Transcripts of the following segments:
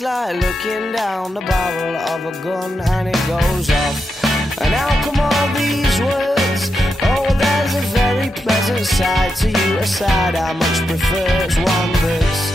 it's like looking down the barrel of a gun and it goes off. And how come all these words? Oh, there's a very pleasant side to you, a side I much prefer. It's one that's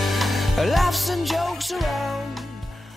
laughs and jokes around.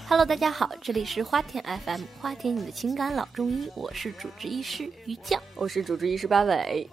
Hello，大家好，这里是花田 FM，花田你的情感老中医，我是主治医师于酱。我是主治医师八尾。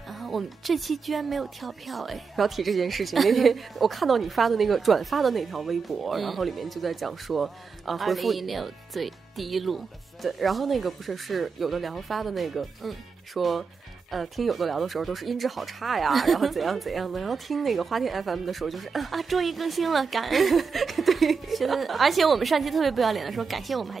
然后我们这期居然没有跳票哎，不要提这件事情。那天 我看到你发的那个转发的那条微博，然后里面就在讲说，啊，回复一六最第一路。对，然后那个不是是有的聊发的那个，嗯，说，呃，听有的聊的时候都是音质好差呀，然后怎样怎样的，然后听那个花田 FM 的时候就是啊，终于更新了，感恩。对，觉得而且我们上期特别不要脸的说感谢我们还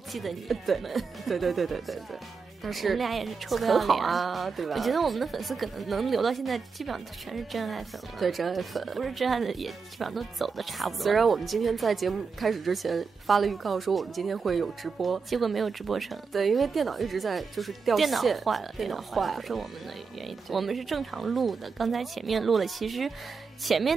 记得你，对，对对对对对对。但是我们俩也是臭不要脸啊，对吧？我觉得我们的粉丝可能能留到现在，基本上全是真爱粉了。对，真爱粉，不是真爱的也基本上都走的差不多。虽然我们今天在节目开始之前发了预告，说我们今天会有直播，结果没有直播成。对，因为电脑一直在就是掉线，电脑坏了，电脑坏了，不是我们的原因。我们是正常录的，刚才前面录了，其实前面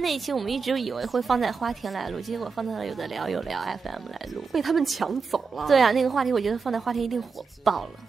那一期我们一直以为会放在花田来录，结果放在了有的聊有聊 FM 来录，被他们抢走了。对啊，那个话题我觉得放在花田一定火爆了。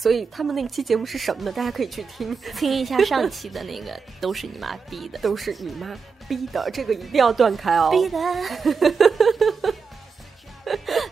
所以他们那期节目是什么呢？大家可以去听听一下上期的那个，都是你妈逼的，都是你妈逼的，这个一定要断开哦。逼的，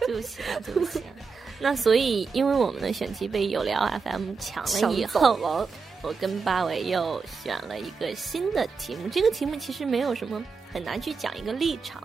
对不起啊，对不起。啊。那所以，因为我们的选题被有聊 FM 抢了以后，我跟八尾又选了一个新的题目。这个题目其实没有什么很难去讲一个立场，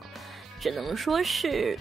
只能说是。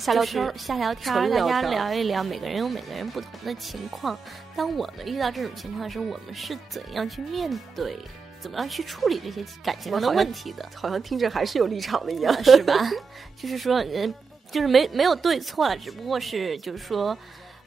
瞎聊天，瞎聊天，大家聊一聊，每个人有每个人不同的情况。当我们遇到这种情况的时候，我们是怎样去面对，怎么样去处理这些感情上的问题的？好像听着还是有立场的一样，是吧？就是说，嗯，就是没没有对错了，只不过是就是说，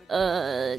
呃，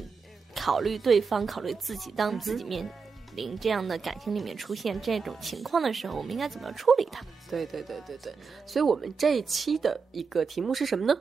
考虑对方，考虑自己，当自己面。临这样的感情里面出现这种情况的时候，我们应该怎么处理它？对对对对对，所以我们这一期的一个题目是什么呢？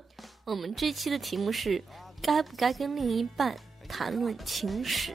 我们这期的题目是该不该跟另一半谈论情史？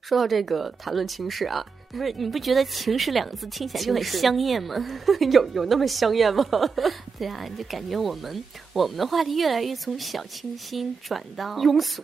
说到这个谈论情史啊，不是你不觉得“情史”两个字听起来就很香艳吗？有有那么香艳吗？对啊，就感觉我们我们的话题越来越从小清新转到庸俗。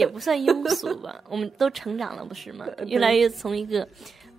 也不算庸俗吧，我们都成长了，不是吗？越来越从一个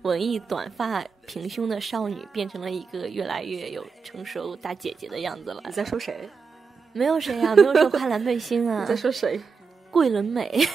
文艺短发平胸的少女，变成了一个越来越有成熟大姐姐的样子了。你在说谁？没有谁啊，没有说花蓝背心啊。你在说谁？桂纶镁。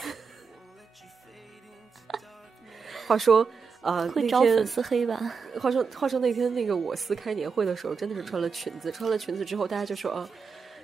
话说，呃，会招粉丝黑吧？话说，话说那天那个我司开年会的时候，真的是穿了裙子。穿了裙子之后，大家就说啊，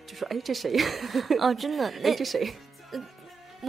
就说哎，这谁？哦，真的？哎，这谁？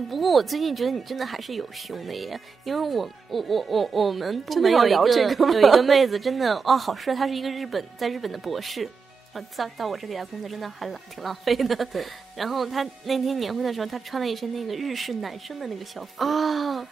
不过我最近觉得你真的还是有胸的耶，因为我我我我我们部门有一个有一个妹子真的哦好帅，她是一个日本在日本的博士，啊到到我这里来工作真的还浪挺浪费的。对，然后她那天年会的时候，她穿了一身那个日式男生的那个校服啊，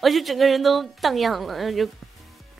我就整个人都荡漾了，然后就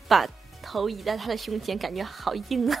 把头倚在她的胸前，感觉好硬啊，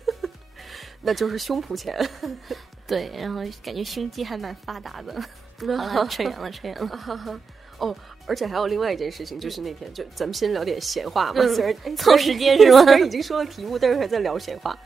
那就是胸脯前，对，然后感觉胸肌还蛮发达的。好了，扯远了，扯远了。哦，而且还有另外一件事情，就是那天就咱们先聊点闲话嘛，虽然凑时间是吗？虽然已经说了题目，但是还在聊闲话。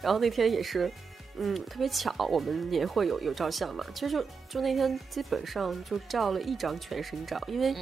然后那天也是，嗯，特别巧，我们年会有有照相嘛。其实就就那天基本上就照了一张全身照，因为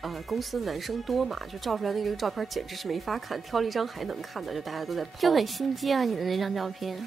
呃公司男生多嘛，就照出来那个照片简直是没法看，挑了一张还能看的，就大家都在就很心机啊！你的那张照片，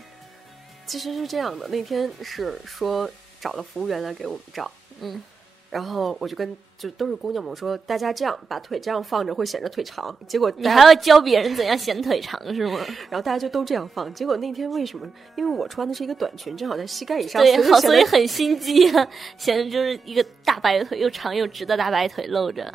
其实是这样的，那天是说。找了服务员来给我们照，嗯，然后我就跟就都是姑娘们我说，大家这样把腿这样放着会显得腿长，结果你还要教别人怎样显腿长是吗？然后大家就都这样放，结果那天为什么？因为我穿的是一个短裙，正好在膝盖以上，对，好，所以很心机啊，显得就是一个大白腿，又长又直的大白腿露着，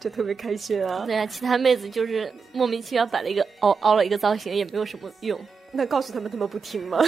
就特别开心啊。对啊，其他妹子就是莫名其妙摆了一个凹凹了一个造型，也没有什么用。那告诉他们，他们不听吗？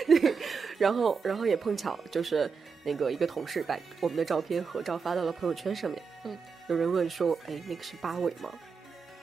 然后，然后也碰巧就是那个一个同事把我们的照片合照发到了朋友圈上面。嗯，有人问说：“哎，那个是八尾吗？”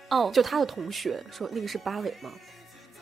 哦，就他的同学说：“那个是八尾吗？”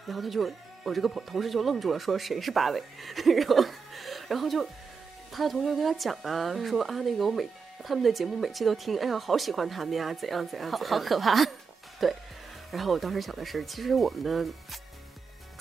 然后他就我这个同同事就愣住了，说：“谁是八尾？” 然后，然后就他的同学跟他讲啊，说啊，那个我每他们的节目每期都听，哎呀，好喜欢他们呀，怎样怎样，好好可怕。对，然后我当时想的是，其实我们的。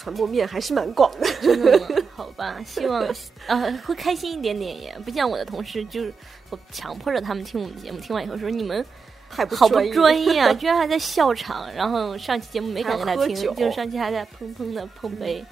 传播面还是蛮广的。真的吗？好吧，希望啊会开心一点点也。不像我的同事，就是我强迫着他们听我们节目，听完以后说你们太不好不专业啊，居然还在笑场。然后上期节目没敢跟他听，就是上期还在砰砰的碰杯，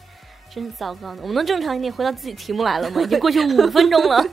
真是糟糕的。我们能正常一点回到自己题目来了吗？已经过去 五分钟了。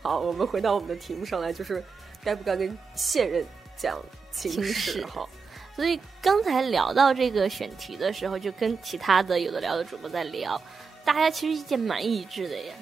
好，我们回到我们的题目上来，就是该不该跟现任讲情史？哈。所以刚才聊到这个选题的时候，就跟其他的有的聊的主播在聊，大家其实意见蛮一致的呀。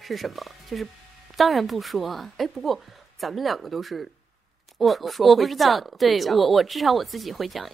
是什么？就是当然不说啊。哎，不过咱们两个都是我我不知道，对我我至少我自己会讲，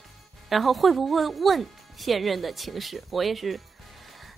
然后会不会问现任的情史？我也是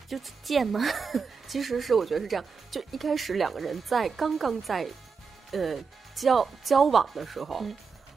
就见吗？其实是我觉得是这样，就一开始两个人在刚刚在呃交交往的时候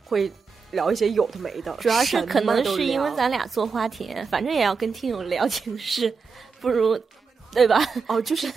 会。聊一些有的没的，主要是可能是因为咱俩做花田，反正也要跟听友聊情事，不如，对吧？哦，就是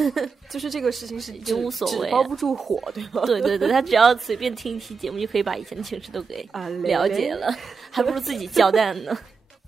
就是这个事情是已经无所谓，包不住火，对吗？对对对，他只要随便听一期节目，就可以把以前的情事都给 了解了，还不如自己交代呢。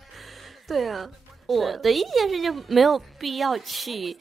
对啊，我的意见是就没有必要去。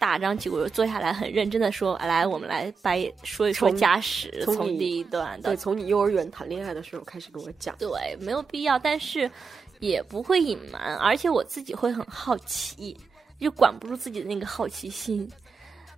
大张旗鼓坐下来，很认真的说：“来，我们来掰说一说家史，从第一段对，从你幼儿园谈恋爱的时候开始跟我讲。”对，没有必要，但是也不会隐瞒，而且我自己会很好奇，就管不住自己的那个好奇心。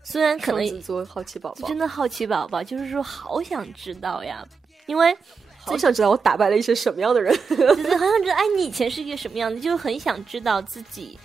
虽然可能作为好奇宝宝，真的好奇宝宝，就是说好想知道呀，因为好想知道我打败了一些什么样的人，就是很想知道，哎，你以前是一个什么样的，就很想知道自己。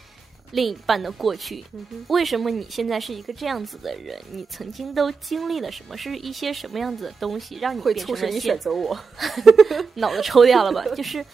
另一半的过去，为什么你现在是一个这样子的人？你曾经都经历了什么？是一些什么样子的东西让你会促使你选择我？脑子抽掉了吧？就是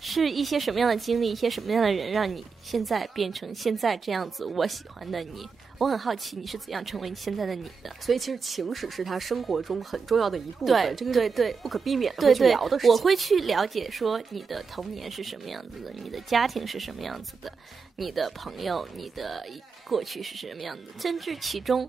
是一些什么样的经历，一些什么样的人，让你现在变成现在这样子？我喜欢的你。我很好奇你是怎样成为现在的你的，所以其实情史是他生活中很重要的一部分，这个对对不可避免的去聊的事情。我会去了解说你的童年是什么样子的，你的家庭是什么样子的，你的朋友、你的过去是什么样子，甚至其中，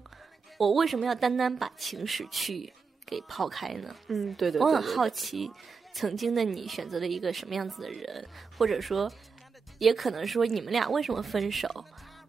我为什么要单单把情史去给抛开呢？嗯，对对，我很好奇，曾经的你选择了一个什么样子的人，或者说，也可能说你们俩为什么分手？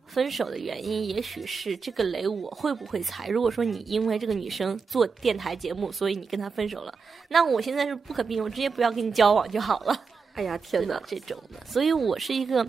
分手的原因，也许是这个雷我会不会踩？如果说你因为这个女生做电台节目，所以你跟她分手了，那我现在是不可避免，我直接不要跟你交往就好了。哎呀，天哪，这种的，所以我是一个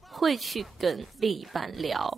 会去跟另一半聊，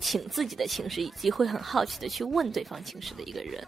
请自己的情史，以及会很好奇的去问对方情史的一个人，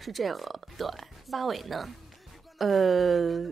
是这样啊？对，八尾呢？呃，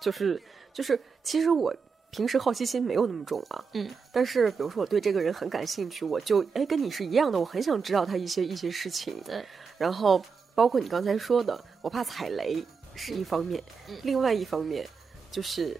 就是就是，其实我。平时好奇心没有那么重啊，嗯，但是比如说我对这个人很感兴趣，我就哎跟你是一样的，我很想知道他一些一些事情，对，然后包括你刚才说的，我怕踩雷是一方面，另外一方面就是，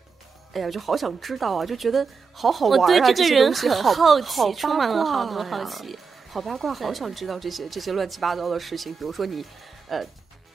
哎呀，就好想知道啊，就觉得好好玩啊，这个人很好好奇，充满了好多好奇，好八卦，好想知道这些这些乱七八糟的事情，比如说你，呃，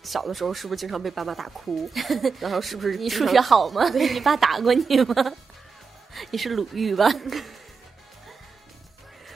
小的时候是不是经常被爸妈打哭，然后是不是你数学好吗？你爸打过你吗？你是鲁豫吧？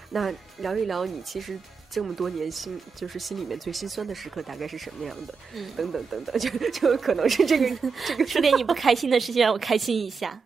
那聊一聊你其实这么多年心，就是心里面最心酸的时刻大概是什么样的？嗯，等等等等，就就可能是这个这个，说点你不开心的事情让我开心一下。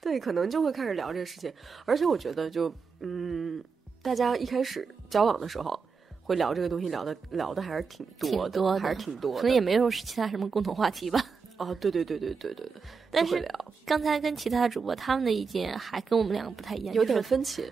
对，可能就会开始聊这个事情。而且我觉得，就嗯，大家一开始交往的时候会聊这个东西，聊的聊的还是挺多的，还是挺多，可能也没有其他什么共同话题吧。哦，对对对对对对对，但是刚才跟其他的主播他们的意见还跟我们两个不太一样，有点分歧。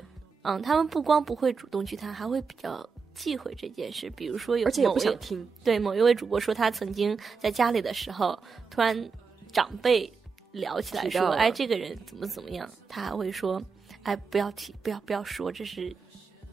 嗯，他们不光不会主动去谈，还会比较忌讳这件事。比如说有，而且也不想听。对某一位主播说，他曾经在家里的时候，突然长辈聊起来说：“哎，这个人怎么怎么样？”他还会说：“哎，不要提，不要不要说，这是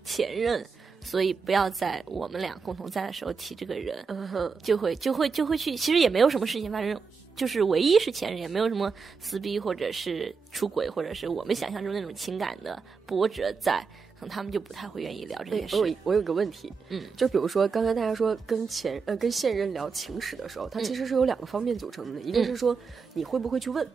前任。”所以不要在我们俩共同在的时候提这个人，嗯就会就会就会去。其实也没有什么事情发生，就是唯一是前任，也没有什么撕逼或者是出轨，或者是我们想象中那种情感的波折在，可能他们就不太会愿意聊这件事。我有我有个问题，嗯，就比如说刚才大家说跟前呃跟现任聊情史的时候，它其实是有两个方面组成的，一个是说你会不会去问，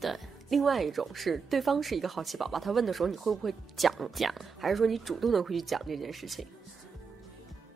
对。另外一种是对方是一个好奇宝宝，他问的时候你会不会讲讲，还是说你主动的会去讲这件事情？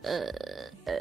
呃呃，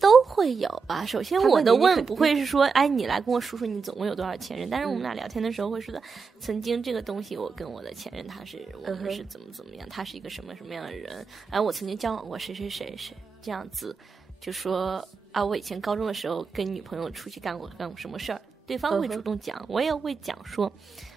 都会有吧。首先，我的问不会是说，哎，你来跟我说说你总共有多少前任。但是我们俩聊天的时候会说的，曾经这个东西，我跟我的前任他是我们是怎么怎么样，他是一个什么什么样的人。哎，我曾经交往过谁谁谁谁这样子，就说啊，我以前高中的时候跟女朋友出去干过干过什么事儿，对方会主动讲，我也会讲说。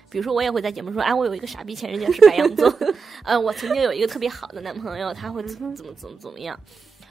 比如说，我也会在节目说，哎，我有一个傻逼前任，就是白羊座。呃，我曾经有一个特别好的男朋友，他会怎么怎么怎么怎么样，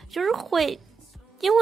就是会，因为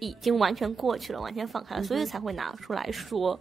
已经完全过去了，完全放开了，所以才会拿出来说。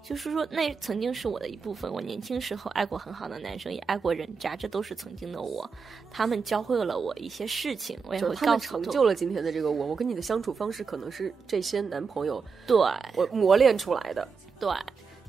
就是说，那曾经是我的一部分。我年轻时候爱过很好的男生，也爱过人渣，这都是曾经的我。他们教会了我一些事情，我也会告诉成就了今天的这个我。我跟你的相处方式，可能是这些男朋友对我磨练出来的。对。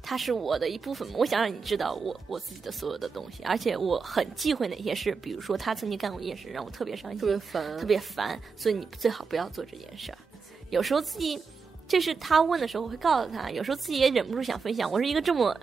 他是我的一部分，我想让你知道我我自己的所有的东西，而且我很忌讳哪些事，比如说他曾经干过一件事让我特别伤心，特别烦，特别烦，所以你最好不要做这件事儿。有时候自己，这是他问的时候我会告诉他，有时候自己也忍不住想分享。我是一个这么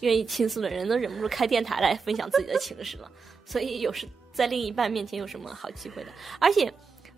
愿意倾诉的人，都忍不住开电台来分享自己的情史了。所以有时在另一半面前有什么好忌讳的？而且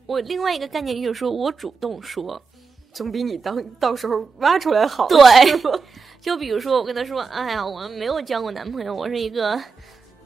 我另外一个概念就是说我主动说，总比你当到时候挖出来好。对。就比如说，我跟他说：“哎呀，我没有交过男朋友，我是一个，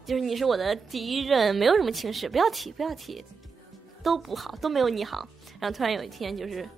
就是你是我的第一任，没有什么情史，不要提，不要提，都不好，都没有你好。”然后突然有一天，就是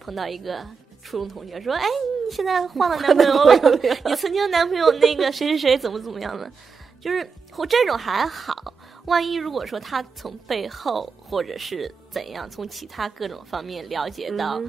碰到一个初中同学说：“哎，你现在换了男朋友了？你曾经男朋友那个谁谁谁怎么怎么样了？就是我这种还好，万一如果说他从背后或者是怎样，从其他各种方面了解到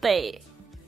被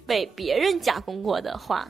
被别人加工过的话。”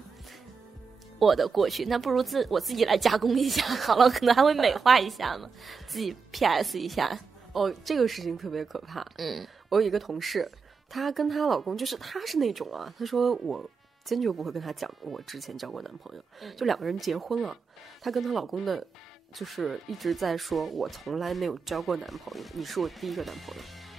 我的过去，那不如自我自己来加工一下好了，可能还会美化一下嘛，自己 PS 一下。哦，这个事情特别可怕。嗯，我有一个同事，她跟她老公就是她是那种啊，她说我坚决不会跟她讲我之前交过男朋友，就两个人结婚了，她跟她老公的，就是一直在说我从来没有交过男朋友，你是我第一个男朋友，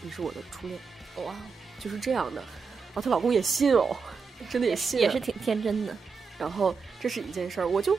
你是我的初恋。哇，就是这样的。哦，她老公也信哦，真的也信，也是挺天真的。然后这是一件事儿，我就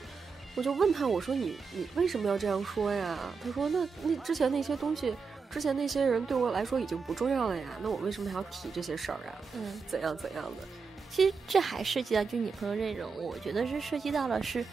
我就问他，我说你你为什么要这样说呀？他说那那之前那些东西，之前那些人对我来说已经不重要了呀，那我为什么还要提这些事儿啊？嗯，怎样怎样的？其实这还涉及到就女朋友这种，我觉得是涉及到了是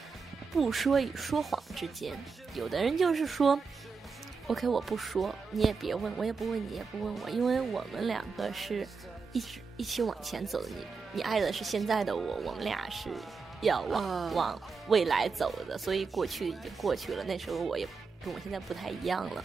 不说与说谎之间。有的人就是说，OK，我不说，你也别问，我也不问你，也不问我，因为我们两个是一直一起往前走的。你你爱的是现在的我，我们俩是。要往往未来走的，所以过去已经过去了。那时候我也跟我现在不太一样了。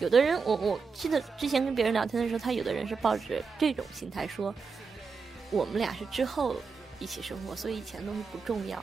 有的人，我我记得之前跟别人聊天的时候，他有的人是抱着这种心态说，我们俩是之后一起生活，所以以前的东西不重要。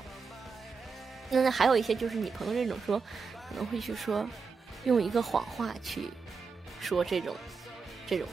那那还有一些就是你朋友这种说，可能会去说用一个谎话去说这种这种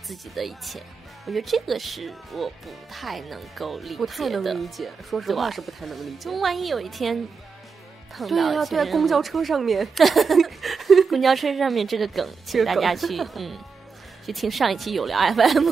自己的一切。我觉得这个是我不太能够理解，不太能理解。说实话是不太能理解。就万一有一天碰到，对呀，在公交车上面，公交车上面这个梗，请大家去 嗯，去听上一期有聊 FM。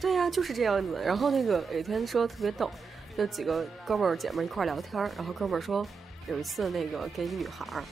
对呀，就是这样子。然后那个有一天说特别逗，就几个哥们儿姐们儿一块儿聊天儿，然后哥们儿说有一次那个跟一女孩儿，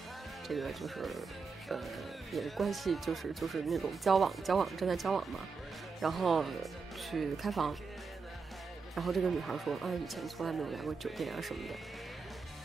这个就是呃，也关系就是就是那种交往交往正在交往嘛。然后去开房，然后这个女孩说：“啊，以前从来没有来过酒店啊什么的。”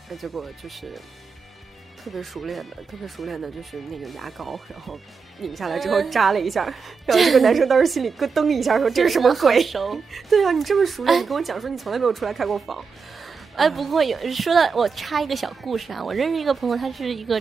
那结果就是特别熟练的，特别熟练的，就是那个牙膏，然后拧下来之后扎了一下，然后这个男生当时心里咯噔一下，说：“这是什么鬼？” 对啊，你这么熟练，你跟我讲说你从来没有出来开过房。哎，不过有说到我插一个小故事啊，我认识一个朋友，他是一个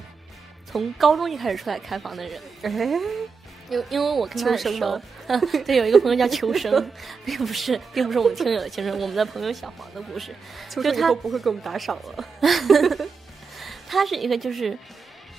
从高中就开始出来开房的人。哎。因因为我跟他很熟，对，有一个朋友叫秋生，并不是，并不是我们听友的情人，我们的朋友小黄的故事。秋生以后不会给我们打赏了。他是一个就是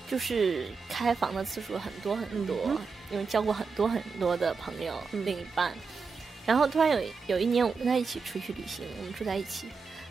就是开房的次数很多很多，因为交过很多很多的朋友另一半。然后突然有有一年，我跟他一起出去旅行，我们住在一起，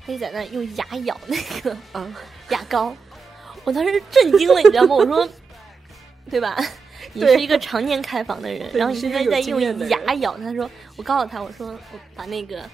他就在那用牙咬那个啊牙膏，我当时震惊了，你知道吗？我说，对吧？你是一个常年开房的人，然后你现在在用牙咬。他说：“我告诉他，我说我把那个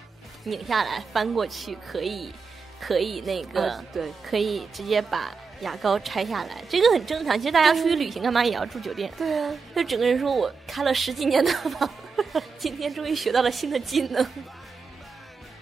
拧下来翻过去，可以，可以那个，对，可以直接把牙膏拆下来。这个很正常。其实大家出去旅行干嘛也要住酒店？对啊。就整个人说我开了十几年的房，今天终于学到了新的技能。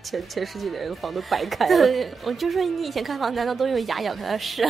前前十几年的房都白开了。我就说你以前开房难道都用牙咬开了？是，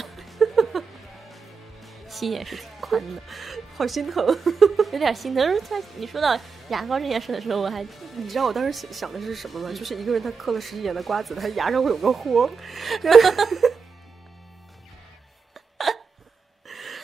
心也是挺宽的，好心疼，有点心疼。他你说到牙膏这件事的时候，我还 你知道我当时想想的是什么吗？就是一个人他嗑了十几年的瓜子，他牙上会有个豁。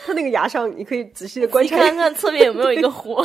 他那个牙上，你可以仔细的观察，看看侧面有没有一个豁，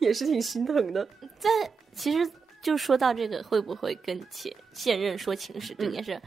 也是挺心疼的。在其实就说到这个，会不会跟前现任说情史这件事？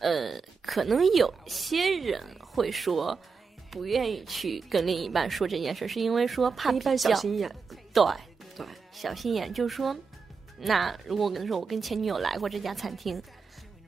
呃，可能有些人会说不愿意去跟另一半说这件事，是因为说怕一半小心眼。对对，小心眼就是说，那如果我跟他说我跟前女友来过这家餐厅。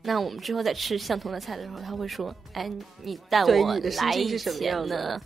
那我们之后在吃相同的菜的时候，他会说：“哎，你带我来一前呢？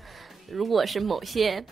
如果是某些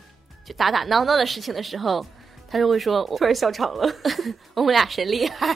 就打打闹闹的事情的时候，他就会说：我突然笑场了，我们俩谁厉害？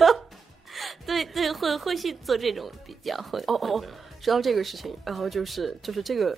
对对，会会去做这种比较，会哦哦，知道这个事情，然后就是就是这个，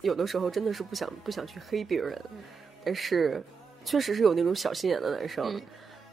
有的时候真的是不想不想去黑别人，但是确实是有那种小心眼的男生。”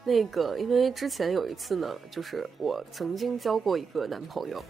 那个，因为之前有一次呢，就是我曾经交过一个男朋友，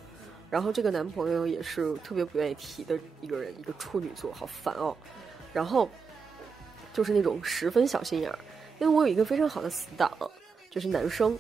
然后这个男朋友也是特别不愿意提的一个人，一个处女座，好烦哦。然后就是那种十分小心眼儿，因为我有一个非常好的死党，就是男生。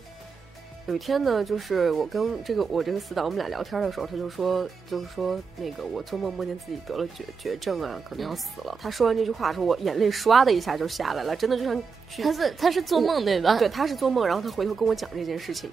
有一天呢，就是我跟这个我这个死党，我们俩聊天的时候，他就说，就是说那个我做梦梦见自己得了绝绝症啊，可能要死了。他说完这句话的时候，我眼泪唰的一下就下来了，真的就像去。他是他是做梦对吧？对，他是做梦，然后他回头跟我讲这件事情，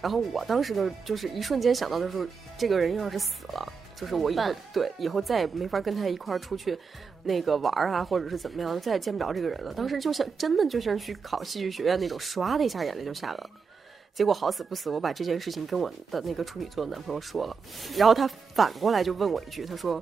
然后我当时就就是一瞬间想到的时候，这个人要是死了，就是我以后对以后再也没法跟他一块儿出去那个玩啊，或者是怎么样，再也见不着这个人了。当时就像真的就像去考戏剧学院那种，唰的一下眼泪就下来了。结果好死不死，我把这件事情跟我的那个处女座的男朋友说了，然后他反过来就问我一句，他说：“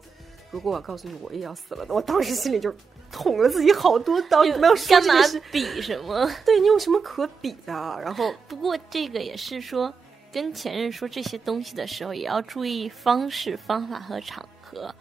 如果我告诉你我也要死了，我当时心里就捅了自己好多刀。你不要说这个是比什么？对你有什么可比的？然后 不过这个也是说，跟前任说这些东西的时候，也要注意方式、方法和场合。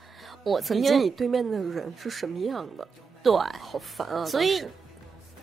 我曾经，你对面的人是什么样的？对，好烦啊！所以，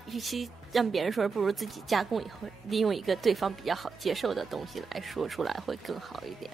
与其。让别人说，不如自己加工以后，利用一个对方比较好接受的东西来说出来会更好一点。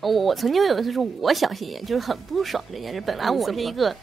我我曾经有一次说，我小心眼，就是很不爽这件事。本来我是一个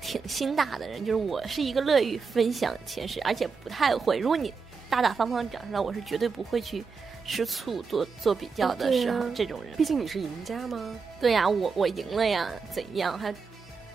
挺心大的人，就是我是一个乐于分享前世，而且不太会。如果你大大方方讲出来，我是绝对不会去吃醋做做比较的时候，这种人。毕竟你是赢家吗？对呀，我我赢了呀，怎样还？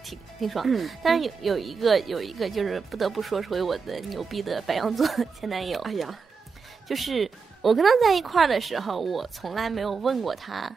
挺挺爽，但是有有一个有一个就是不得不说回我的牛逼的白羊座前男友。哎呀，就是我跟他在一块儿的时候，我从来没有问过他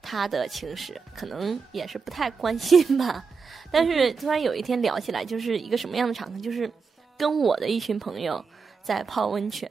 他的情史，可能也是不太关心吧。但是突然有一天聊起来，就是一个什么样的场合？就是跟我的一群朋友在泡温泉，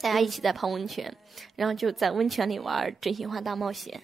大家一起在泡温泉，然后就在温泉里玩真心话大冒险。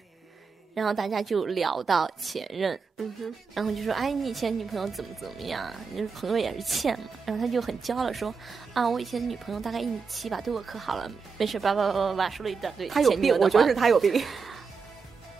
然后大家就聊到前任，嗯哼，然后就说：“哎，你以前女朋友怎么怎么样？你朋友也是欠嘛。”然后他就很骄傲的说：“啊，我以前女朋友大概一米七吧，对我可好了，没事，叭叭叭叭叭说了一大堆。”他有病，我觉得是他有病。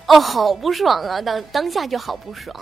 哦，好不爽啊！当当下就好不爽，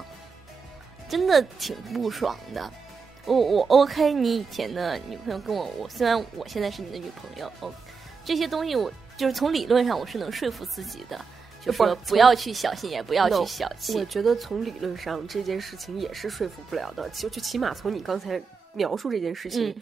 真的挺不爽的。我我 OK，你以前的女朋友跟我，我虽然我现在是你的女朋友，哦，这些东西我就是从理论上我是能说服自己的。就说不要去小心，也不要去小气。我觉得从理论上这件事情也是说服不了的。就就起码从你刚才描述这件事情，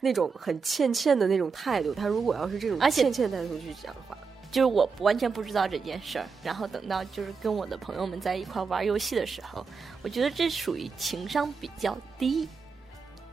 那种很欠欠的那种态度，他如果要是这种欠欠态度去讲的话，就是我完全不知道这件事儿。然后等到就是跟我的朋友们在一块玩游戏的时候，我觉得这属于情商比较低。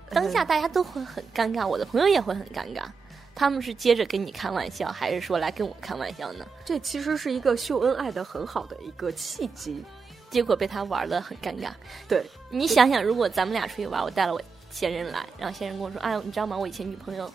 当下大家都会很尴尬，我的朋友也会很尴尬。他们是接着跟你开玩笑，还是说来跟我开玩笑呢？这其实是一个秀恩爱的很好的一个契机，结果被他玩的很尴尬。对你想想，如果咱们俩出去玩，我带了我前任来，然后现任跟我说：“哎，你知道吗？我以前女朋友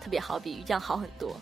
特别好，比于酱好很多。”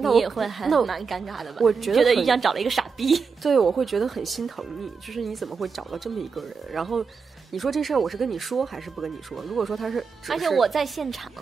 你也会还蛮尴尬的吧？我觉得于酱找了一个傻逼。对，我会觉得很心疼你，就是你怎么会找到这么一个人？然后你说这事儿，我是跟你说还是不跟你说？如果说他是，而且我在现场。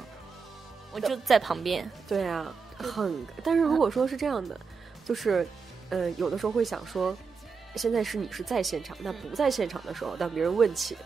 我就在旁边，对啊，很。但是如果说是这样的，就是，呃，有的时候会想说，现在是你是在现场，那不在现场的时候，当别人问起，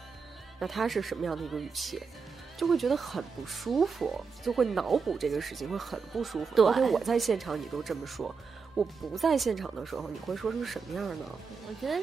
那他是什么样的一个语气？就会觉得很不舒服，就会脑补这个事情会很不舒服。对，而且我在现场你都这么说，我不在现场的时候你会说成什么样呢？我觉得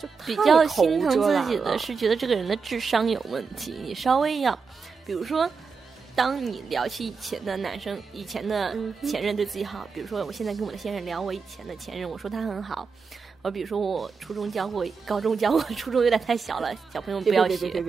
就比较心疼自己的是觉得这个人的智商有问题。你稍微要，比如说，当你聊起以前的男生、以前的前任对自己好，比如说我现在跟我的现任聊我以前的前任，我说他很好。我比如说，我初中教过，高中教过，初中有点太小了，小朋友不要学。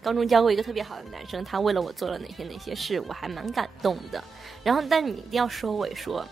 高中教过一个特别好的男生，他为了我做了哪些哪些事，我还蛮感动的。然后，但你一定要收尾说，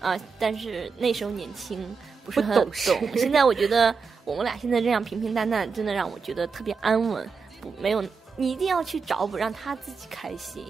啊，但是那时候年轻，不是很懂。现在我觉得我们俩现在这样平平淡淡，真的让我觉得特别安稳。不，没有，你一定要去找补，让他自己开心，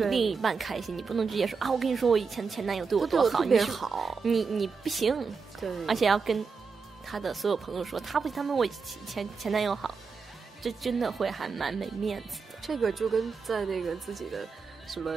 让另一半开心。你不能直接说啊，我跟你说，我以前前男友对我多好，特别好，你你不行。对，而且要跟他的所有朋友说，他不他们我前前男友好，这真的会还蛮没面子的。这个就跟在那个自己的什么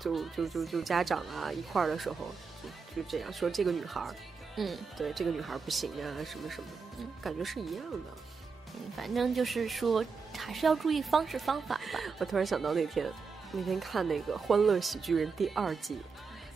就就就就家长啊一块儿的时候，就就这样说这个女孩儿，嗯，对，这个女孩儿不行啊，什么什么，嗯，感觉是一样的。嗯，反正就是说，还是要注意方式方法吧。我突然想到那天那天看那个《欢乐喜剧人》第二季。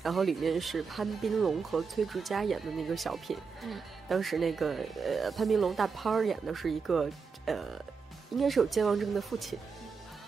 然后里面是潘斌龙和崔智佳演的那个小品，嗯，当时那个呃潘斌龙大潘儿演的是一个呃，应该是有健忘症的父亲，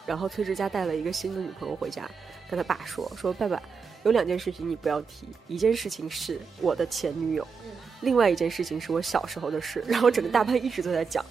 然后崔智佳带了一个新的女朋友回家，跟他爸说说爸爸有两件事情你不要提，一件事情是我的前女友，嗯，另外一件事情是我小时候的事，然后整个大潘一直都在讲，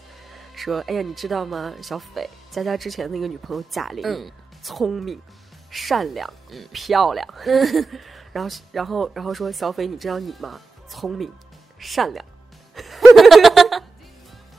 说哎呀你知道吗小斐佳佳之前那个女朋友贾玲，聪明，善良，嗯，漂亮。然后，然后，然后说：“小斐，你知道你吗？聪明、善良、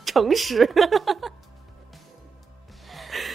诚实。”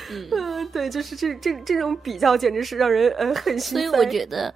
嗯，对，就是这这这种比较，简直是让人呃很心所以我觉得，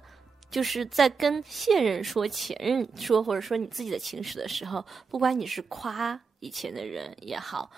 就是在跟现任说、前任说，或者说你自己的情史的时候，不管你是夸以前的人也好，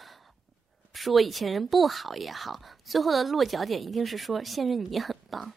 说以前人不好也好，最后的落脚点一定是说现任你很棒。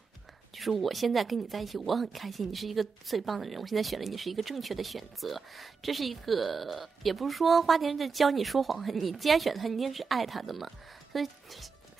就是我现在跟你在一起，我很开心，你是一个最棒的人。我现在选了你是一个正确的选择，这是一个也不是说花田在教你说谎，你既然选他，你一定是爱他的嘛。所以，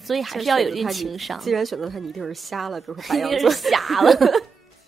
所以还是要有一定情商。既然选择他，你一定是瞎了，比如说白 羊座瞎了。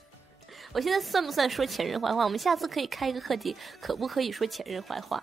我现在算不算说前任坏话？我们下次可以开一个课题，可不可以说前任坏话？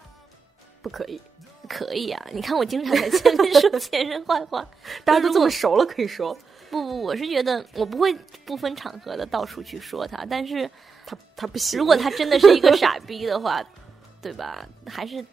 不可以，可以啊！你看我经常在前面说前任坏话，大家都这么熟了，可以说。不不，我是觉得我不会不分场合的到处去说他，但是他他不行。如果他真的是一个傻逼的话，对吧？还是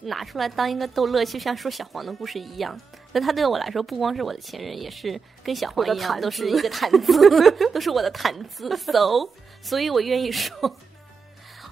拿出来当一个逗乐，就像说小黄的故事一样。那他对我来说，不光是我的前任，也是跟小黄一样，都是一个谈资，都是我的谈资。So，所以我愿意说。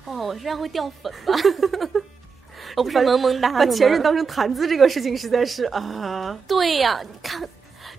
哦，我这样会掉粉吧？我不是萌萌哒，把前任当成谈资这个事情实在是啊。对呀，你看。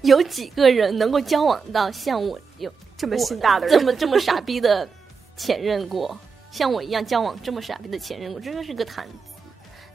有几个人能够交往到像我有这么心大的人，这么这么傻逼的前任过？像我一样交往这么傻逼的前任过，真的是个谈资。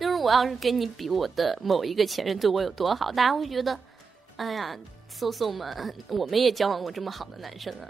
就是我要是跟你比，我的某一个前任对我有多好，大家会觉得，哎呀，搜搜们，我们也交往过这么好的男生啊。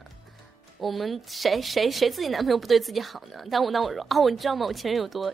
我们谁谁谁自己男朋友不对自己好呢？但我当我说哦，你知道吗？我前任有多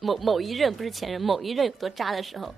某某一任不是前任，某一任有多渣的时候，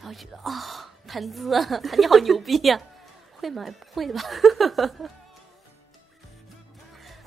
然后觉得啊，谈资啊，你好牛逼呀！会吗？不会吧。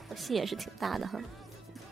我心也是挺大的哈。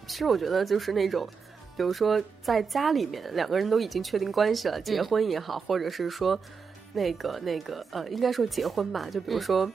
其实我觉得就是那种，比如说在家里面两个人都已经确定关系了，结婚也好，或者是说那个那个呃，应该说结婚吧。就比如说，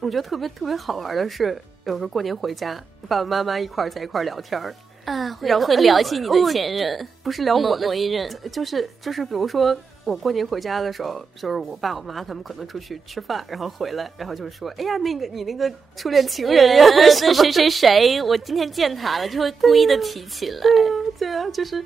我觉得特别特别好玩的是，有时候过年回家，爸爸妈妈一块儿在一块儿聊天儿啊，然后会聊起你的前任，不是聊我的某一任，就是就是比如说。我过年回家的时候，就是我爸我妈他们可能出去吃饭，然后回来，然后就说：“哎呀，那个你那个初恋情人呀，那谁谁谁，我今天见他了，就会故意的提起来。”对啊，对啊，就是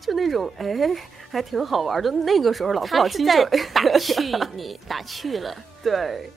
就那种哎，还挺好玩的。那个时候老夫老妻就 打趣你，打趣了。对，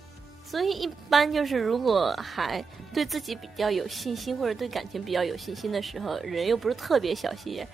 所以一般就是如果还对自己比较有信心，或者对感情比较有信心的时候，人又不是特别小心眼，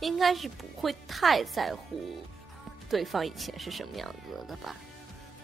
应该是不会太在乎。对方以前是什么样子的吧？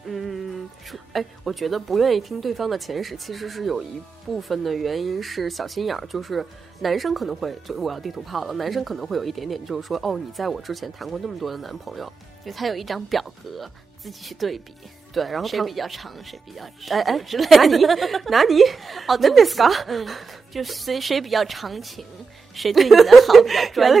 嗯，哎，我觉得不愿意听对方的前史，其实是有一部分的原因是小心眼儿，就是男生可能会就我要地图炮了，男生可能会有一点点，就是说哦，你在我之前谈过那么多的男朋友，就他有一张表格，自己去对比。对，然后谁比较长，谁比较哎哎之类哪里哪里哦，能的是嗯，就谁谁比较长情，谁对你的好比较专心，原来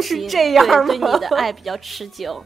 是这样对你的爱比较持久，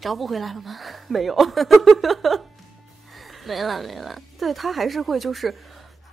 找不回来了吗？没有，没了没了。对他还是会就是，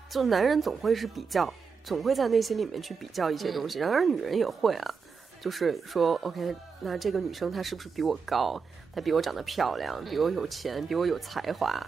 就男人总会是比较，总会在内心里面去比较一些东西，然而女人也会啊，就是说，OK，那这个女生她是不是比我高？他比我长得漂亮，比我有钱，比我有才华，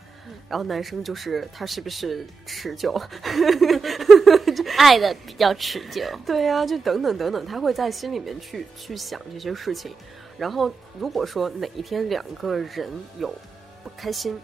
然后男生就是他是不是持久，爱的比较持久。对呀，就等等等等，他会在心里面去去想这些事情。然后如果说哪一天两个人有不开心，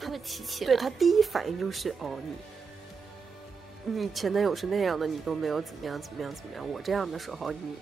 他会提起来。对他第一反应就是哦，你你前男友是那样的，你都没有怎么样怎么样怎么样。我这样的时候，你。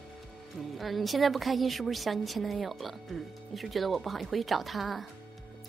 嗯，你现在不开心是不是想你前男友了？嗯，你是觉得我不好，你回去找他。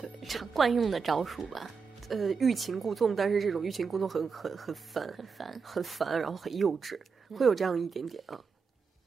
对，常惯用的招数吧。呃，欲擒故纵，但是这种欲擒故纵很很很烦，很烦，很烦，然后很幼稚，会有这样一点点啊。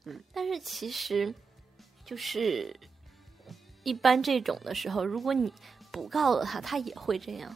嗯，但是其实就是一般这种的时候，如果你不告诉他，他也会这样。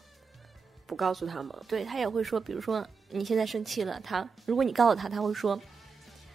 不告诉他吗？对他也会说，比如说你现在生气了，他如果你告诉他，他会说。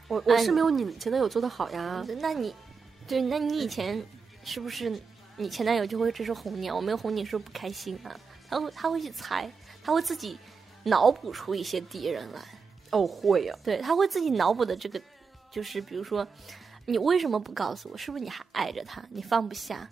我我是没有你前男友做的好呀。那你，对那你以前是不是你前男友就会这是哄你？我没有哄你，是不是不开心啊？他会他会去猜，他会自己脑补出一些敌人来。哦，会啊。对，他会自己脑补的这个，就是比如说，你为什么不告诉我？是不是你还爱着他？你放不下？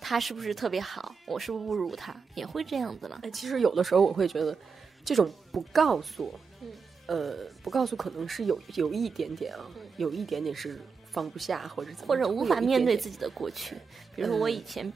他是不是特别好？我是不是不如他？也会这样子了？哎，其实有的时候我会觉得，这种不告诉。呃，不告诉可能是有有一点点啊，有一点点是放不下或者怎么，或者无法面对自己的过去。比如说我以前，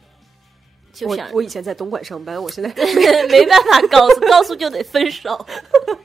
就我我以前在东莞上班，我现在 没办法告诉，告诉就得分手，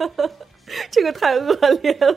这个太恶劣了。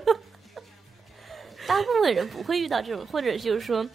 大部分人不会遇到这种，或者就是说，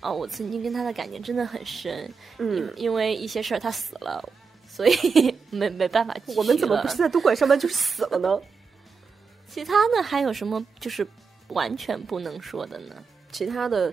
哦，我曾经跟他的感情真的很深，嗯，因为一些事儿他死了，所以 没没办法。我们怎么不是在东莞上班就死了呢？其他的还有什么就是完全不能说的呢？其他的，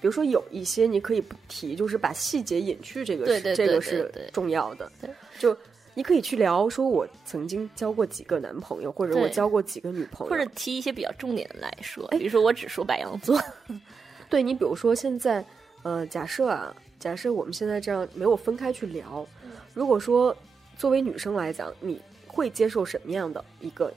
比如说有一些你可以不提，就是把细节隐去，这个是这个是重要的。就你可以去聊，说我曾经交过几个男朋友，或者我交过几个女朋友，或者提一些比较重点的来说。比如说，我只说白羊座。对你，比如说现在，呃，假设啊，假设我们现在这样没有分开去聊，如果说作为女生来讲，你会接受什么样的一个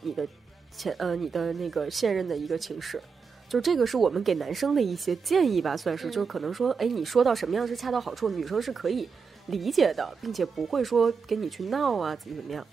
你的？前呃，你的那个现任的一个情史，就这个是我们给男生的一些建议吧，算是，就是可能说，哎，你说到什么样是恰到好处，女生是可以理解的，并且不会说跟你去闹啊，怎么怎么样，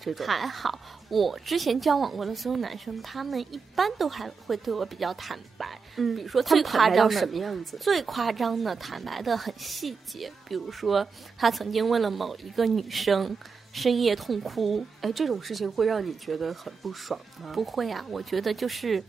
这种还好。我之前交往过的所有男生，他们一般都还会对我比较坦白，嗯，比如说最夸张的什么样子，最夸张的坦白的很细节，比如说他曾经为了某一个女生。深夜痛哭，哎，这种事情会让你觉得很不爽吗？不会啊，我觉得就是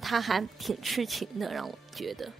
他还挺痴情的，让我觉得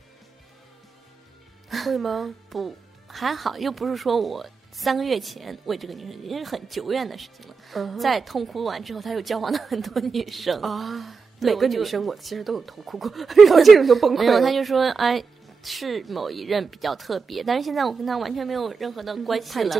会吗？不，还好，又不是说我三个月前为这个女生，因为很久远的事情了。在痛哭完之后，他又交往了很多女生啊，每个女生我其实都有痛哭过，然后这种就崩溃了。他就说，哎。是某一任比较特别，但是现在我跟他完全没有任何的关系了。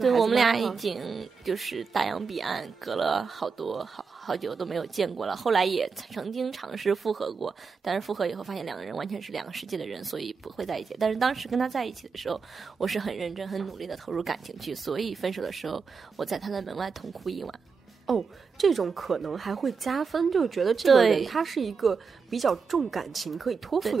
对，我们俩已经就是大洋彼岸，隔了好多好好久都没有见过了。后来也曾经尝试复合过，但是复合以后发现两个人完全是两个世界的人，所以不会在一起。但是当时跟他在一起的时候，我是很认真、很努力的投入感情去，所以分手的时候，我在他的门外痛哭一晚。哦，这种可能还会加分，就觉得这个人他是一个比较重感情、可以托付的人。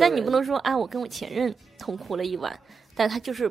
但你不能说，哎，我跟我前任痛哭了一晚，但他就是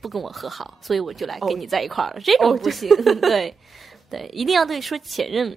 不跟我和好，所以我就来跟你在一块儿了。这种不行，对对，一定要对说前任，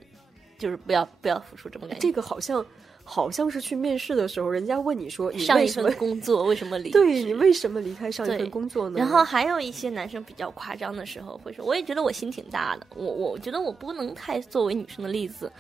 就是不要不要付出这么感这个好像。好像是去面试的时候，人家问你说：“你上一份工作为什么离？对你为什么离开上一份工作呢？”然后还有一些男生比较夸张的时候会说：“我也觉得我心挺大的，我我觉得我不能太作为女生的例子，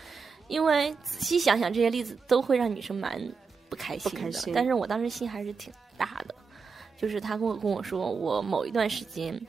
因为仔细想想，这些例子都会让女生蛮不开心的。但是我当时心还是挺大的，就是他跟我跟我说，我某一段时间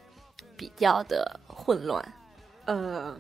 比较的混乱，呃，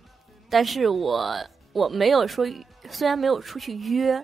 但是我我没有说，虽然没有出去约。”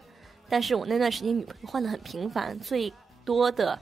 但是我那段时间女朋友换的很频繁，最多的、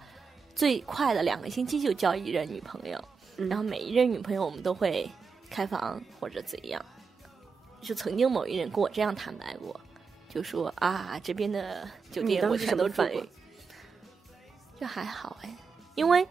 最快的两个星期就交一任女朋友，然后每一任女朋友我们都会开房或者怎样。就曾经某一人跟我这样坦白过，就说啊，这边的酒店我全都住过。就还好哎，因为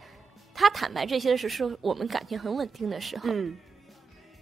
他坦白这些的是说我们感情很稳定的时候。嗯。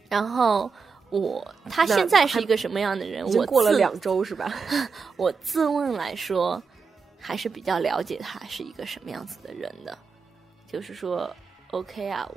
然后我他现在是一个什么样的人？我过了两周是吧？我自问来说，还是比较了解他是一个什么样子的人的。就是说，OK 啊，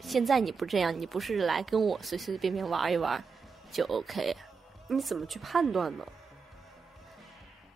现在你不这样，你不是来跟我随随便便玩一玩就 OK？你怎么去判断呢？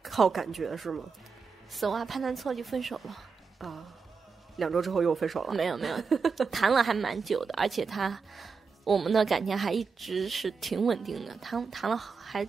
靠感觉是吗？死啊，判断错就分手了。啊，两周之后又分手了？没有没有，谈了还蛮久的，而且他我们的感情还一直是挺稳定的，谈谈了还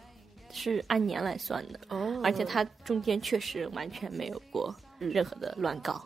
是按年来算的。哦，而且他中间确实完全没有过任何的乱搞，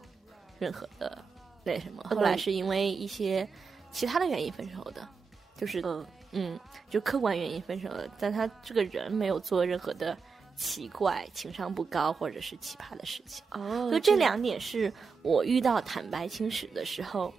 任何的那什么。后来是因为一些其他的原因分手的，就是嗯嗯，就客观原因分手的，但他这个人没有做任何的。奇怪，情商不高，或者是奇葩的事情。哦，所以这两点是我遇到坦白清史的时候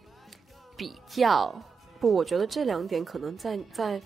比较不。我觉得这两点可能在在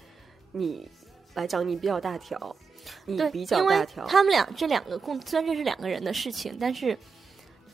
你来讲，你比较大条，你比较大条。他们俩这两个共，虽然这是两个人的事情，但是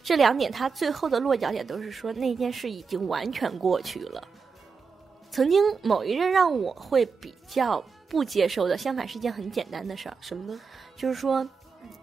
这两点他最后的落脚点都是说那件事已经完全过去了。曾经某一任让我会比较不接受的，相反是一件很简单的事儿，什么呢？就是说，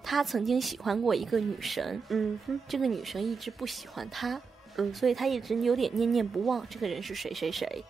他曾经喜欢过一个女神，嗯哼，这个女神一直不喜欢他，嗯，所以他一直有点念念不忘。这个人是谁谁谁？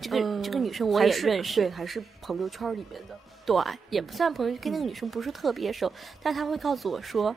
这个这个女生我也认识，对，还是朋友圈里面的，对，也不算朋友，跟那个女生不是特别熟，但她会告诉我说：“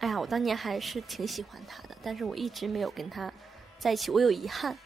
哎呀，我当年还是挺喜欢她的，但是我一直没有跟她在一起，我有遗憾。”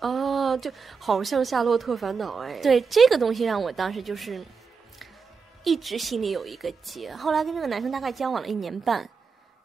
啊，就好像《夏洛特烦恼》哎，对，这个东西让我当时就是。一直心里有一个结，后来跟这个男生大概交往了一年半，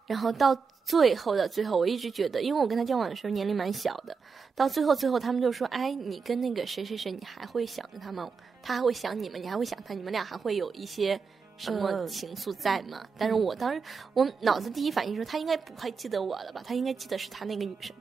然后到最后的最后，我一直觉得，因为我跟他交往的时候年龄蛮小的，到最后最后他们就说：“哎，你跟那个谁谁谁，你还会想着他吗？他还会想你们，你还会想他，你们俩还会有一些什么情愫在吗？”但是我当时我脑子第一反应说，他应该不会记得我了吧？他应该记得是他那个女生。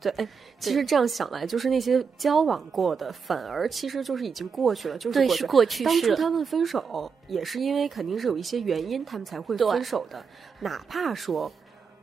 对，哎，其实这样想来，就是那些交往过的，反而其实就是已经过去了，就是过去。过去当初他们分手，也是因为肯定是有一些原因，他们才会分手的。哪怕说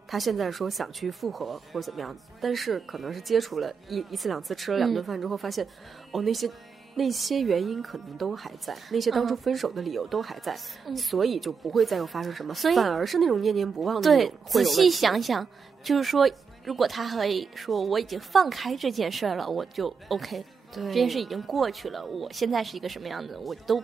他现在说想去复合或者怎么样，但是可能是接触了一一次两次，吃了两顿饭之后，发现哦，那些那些原因可能都还在，那些当初分手的理由都还在，所以就不会再有发生什么，反而是那种念念不忘的。对，仔细想想，就是说。如果他可以说我已经放开这件事儿了，我就 OK。对，这件事已经过去了。我现在是一个什么样子，我都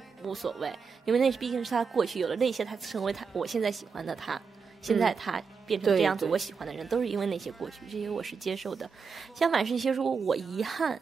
无所谓，因为那毕竟是他过去，有了那些，他成为他我现在喜欢的他。现在他变成这样子，我喜欢的人都是因为那些过去，这些我是接受的。相反是一些说我遗憾，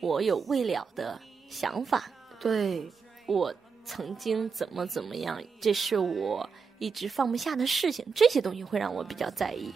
我有未了的想法。对，我曾经怎么怎么样，这是我一直放不下的事情。这些东西会让我比较在意。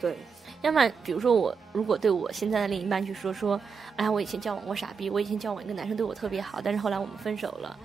对。要么比如说我如果对我现在的另一半去说说，哎呀，我以前交往过傻逼，我以前交往一个男生对我特别好，但是后来我们分手了，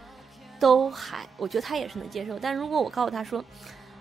都还我觉得他也是能接受。但如果我告诉他说，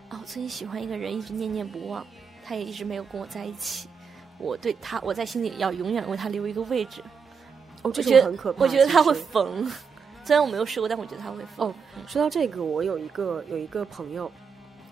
啊，我曾经喜欢一个人，一直念念不忘，他也一直没有跟我在一起，我对他我在心里要永远为他留一个位置。我觉得很可怕，我觉得他会疯。虽然我没有试过，但我觉得他会疯。哦，说到这个，我有一个有一个朋友，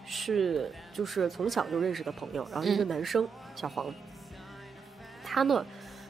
是就是从小就认识的朋友，然后一个男生。小黄，他呢，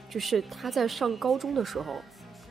就是他在上高中的时候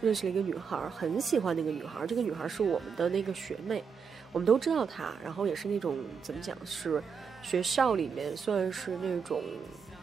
认识了一个女孩，很喜欢那个女孩。这个女孩是我们的那个学妹，我们都知道他。然后也是那种怎么讲，是学校里面算是那种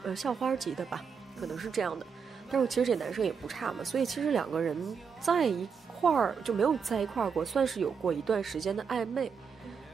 呃校花级的吧，可能是这样的。但是其实这男生也不差嘛，所以其实两个人在一块儿就没有在一块儿过，算是有过一段时间的暧昧，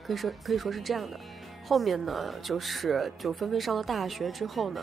可以说可以说是这样的。后面呢，就是就纷纷上了大学之后呢，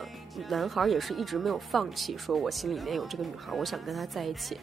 男孩也是一直没有放弃，说我心里面有这个女孩，我想跟她在一起，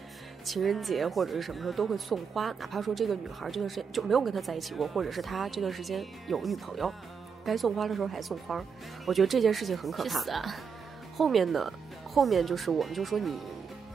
情人节或者是什么时候都会送花，哪怕说这个女孩这段时间就没有跟他在一起过，或者是他这段时间有女朋友，该送花的时候还送花，我觉得这件事情很可怕。后面呢，后面就是我们就说你，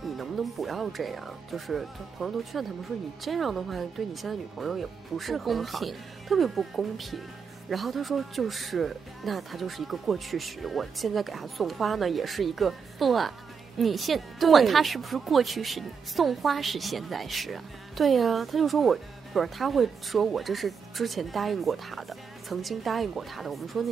你能不能不要这样？就是朋友都劝他们说，你这样的话对你现在女朋友也不是公平，特别不公平。然后他说就是那他就是一个过去时，我现在给他送花呢，也是一个不啊，你现不管他是不是过去时，送花是现在式啊。对呀，他就说我不是他会说我这是之前答应过他的，曾经答应过他的。我们说那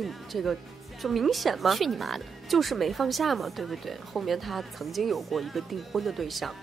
你这个就明显吗？去你妈的！就是没放下嘛，对不对？后面他曾经有过一个订婚的对象，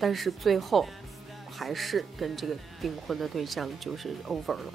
但是最后还是跟这个订婚的对象就是 over 了，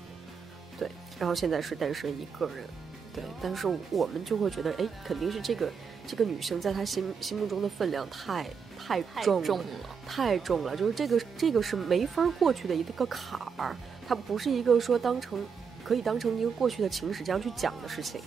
对。然后现在是单身一个人，对。但是我们就会觉得，哎，肯定是这个这个女生在他心心目中的分量太太重了，太重了。就是这个这个是没法过去的一个坎儿，它不是一个说当成可以当成一个过去的情史这样去讲的事情。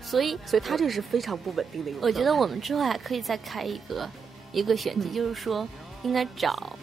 所以，所以他这是非常不稳定的一个。我觉得我们之后还可以再开一个一个选题，就是说应该找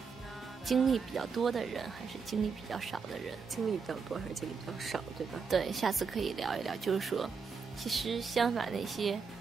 经历比较多的人，还是经历比较少的人？经历比较多还是经历比较少？对吧？对，下次可以聊一聊。就是说，其实相反，那些我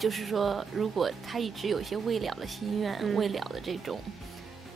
就是说，如果他一直有一些未了的心愿、未了的这种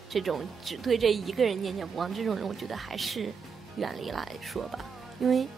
这种只对这一个人念念不忘这种人，我觉得还是远离来说吧，因为。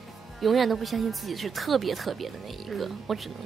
永远都不相信自己是特别特别的那一个，我只能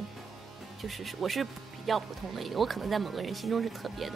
就是我是比较普通的一个，我可能在某个人心中是特别的，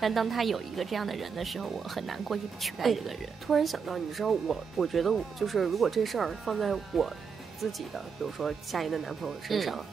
但当他有一个这样的人的时候，我很难过去取代这个人。突然想到，你知道我，我觉得就是如果这事儿放在我自己的，比如说下一个男朋友身上，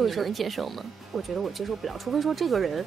会有能接受吗？我觉得我接受不了，除非说这个人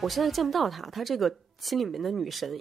我现在见不到他，他这个心里面的女神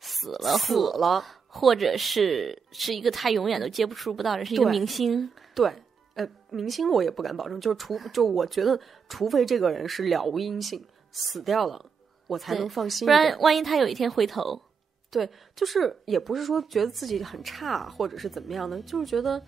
死了，死了。或者是是一个他永远都接不触不到的，是一个明星。对，呃，明星我也不敢保证，就是除就我觉得，除非这个人是了无音信死掉了，我才能放心。不然，万一他有一天回头，对，就是也不是说觉得自己很差，或者是怎么样的，就是觉得，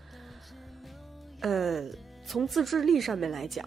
呃，从自制力上面来讲，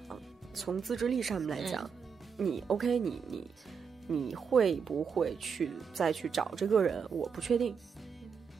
从自制力上面来讲，你 OK，你你你会不会去再去找这个人？我不确定。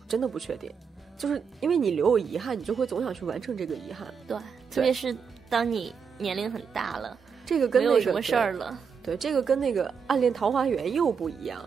真的不确定，就是因为你留有遗憾，你就会总想去完成这个遗憾。对，特别是当你年龄很大了，这个跟那个什么事儿了。对，这个跟那个《暗恋桃花源》又不一样，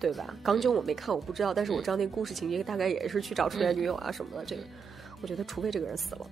对吧？港囧我没看，我不知道，但是我知道那故事情节大概也是去找初恋女友啊什么的。这个，我觉得除非这个人死了，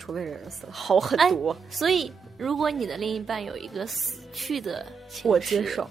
除非这个人死了，好很多。所以，如果你的另一半有一个死去的情我接受，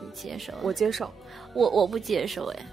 你接受，我接受，我我不接受，哎。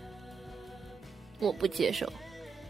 我不接受，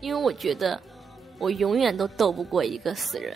因为我觉得我永远都斗不过一个死人。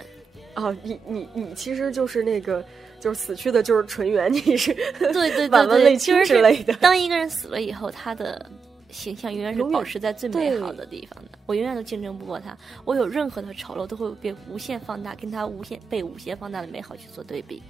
啊，你你你其实就是那个，就是死去的，就是纯元，你是对对对对，之类的。当一个人死了以后，他的形象永远是保持在最美好的地方的。我永远都竞争不过他，我有任何的丑陋都会被无限放大，跟他无限被无限放大的美好去做对比，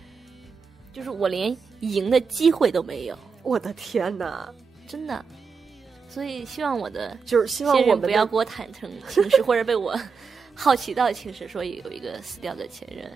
就是我连赢的机会都没有。我的天哪，真的。所以希望我的就是希望我们不要给我坦诚情史，或者被我 好奇到情史说有一个死掉的前任，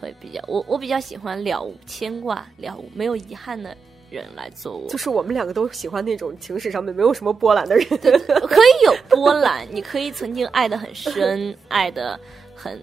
会比较我我比较喜欢了无牵挂、了无没有遗憾的人来做我。就是我们两个都喜欢那种情史上面没有什么波澜的人，可以有波澜，你可以曾经爱的很深，爱的很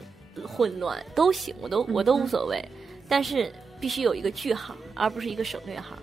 混乱都行，我都我都无所谓，但是必须有一个句号，而不是一个省略号。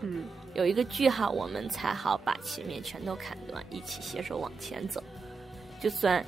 嗯。有一个句号，我们才好把前面全都砍断，一起携手往前走。就算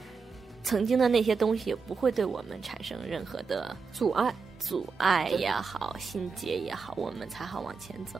曾经的那些东西也不会对我们产生任何的阻碍，阻碍也好，心结也好，我们才好往前走。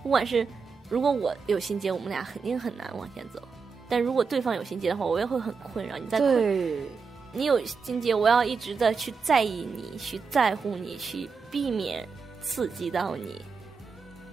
不管是如果我有心结，我们俩肯定很难往前走；但如果对方有心结的话，我也会很困扰。你在困，你有心结，我要一直的去在意你，去在乎你，去避免刺激到你。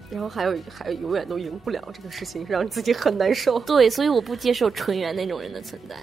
然后还有还永远都赢不了这个事情，让自己很难受。对，所以我不接受纯元那种人的存在，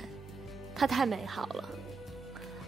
他太美好了。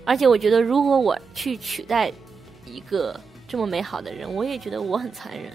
而且我觉得，如果我去取代一个这么美好的人，我也觉得我很残忍。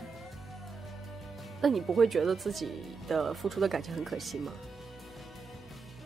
那你不会觉得自己的付出的感情很可惜吗？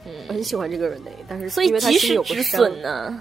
嗯，我很喜欢这个人呢，但是所以及时止损呢。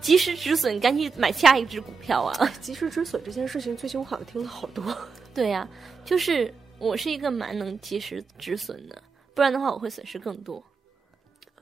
及时止损，赶紧买下一只股票啊！及时止损这件事情，最近我好像听了好多。对呀，就是我是一个蛮能及时止损的，不然的话我会损失更多。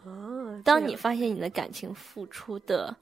啊，当你发现你的感情付出的，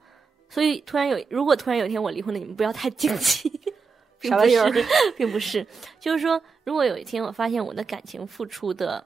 所以突然有，如果突然有一天我离婚了，你们不要太惊奇，啥玩意儿，并不是，就是说，如果有一天我发现我的感情付出的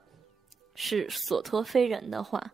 是所托非人的话，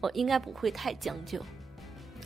我应该不会太将就。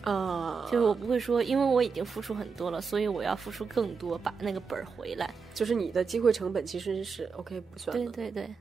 啊，就是我不会说，因为我已经付出很多了，所以我要付出更多，把那个本儿回来。就是你的机会成本其实是 OK 不算的。对对对，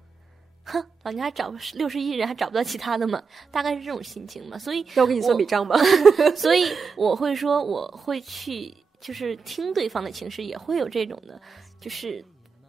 哼，老娘还找六十亿人还找不到其他的吗？大概是这种心情嘛。所以要给你算笔账吗？所以我会说，我会去，就是听对方的情绪，也会有这种的，就是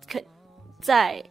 肯在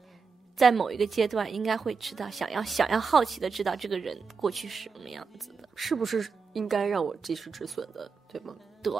在某一个阶段，应该会知道，想要想要好奇的知道这个人过去是什么样子的，是不是？应该让我及时止损的，对吗？对，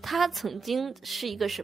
他曾经是一个什，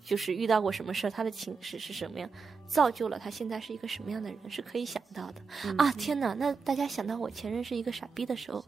就是遇到过什么事儿，他的情绪是什么样，造就了他现在是一个什么样的人，是可以想到的。啊，天哪！那大家想到我前任是一个傻逼的时候，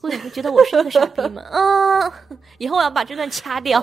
会不会觉得我是一个傻逼吗？啊，以后我要把这段掐掉，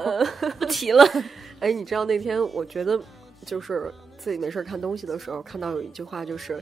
不提了。哎，你知道那天我觉得，就是自己没事看东西的时候，看到有一句话，就是。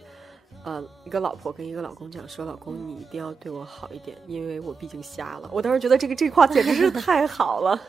呃，一个老婆跟一个老公讲说：“老公，你一定要对我好一点，因为我毕竟瞎了。”我当时觉得这个这话简直是太好了，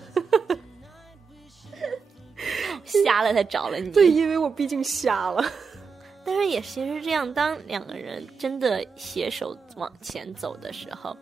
瞎了才找了你。对，因为我毕竟瞎了。但是也其实这样，当两个人真的携手往前走的时候，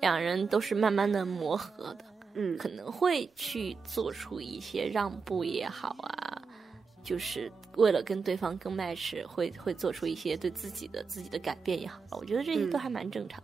两人都是慢慢的磨合的。嗯，可能会去做出一些让步也好啊。就是为了跟对方更 match，会会做出一些对自己的自己的改变也好，我觉得这些都还蛮正常。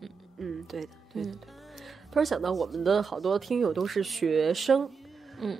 嗯嗯，对的，对的。突然想到，我们的好多听友都是学生，嗯，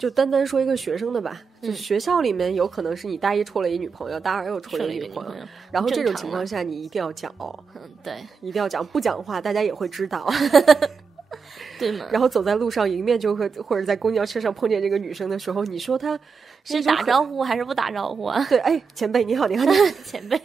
就单单说一个学生的吧，就学校里面有可能是你大一处了一女朋友，大二又处了一女朋友，然后这种情况下你一定要讲哦，嗯，对，一定要讲，不讲话大家也会知道。对吗？然后走在路上，迎面就会或者在公交车上碰见这个女生的时候，你说她是打招呼还是不打招呼啊？对，哎，前辈你好，你好，前辈，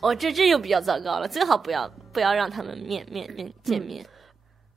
哦，这这又比较糟糕了，最好不要不要让他们面面面见面，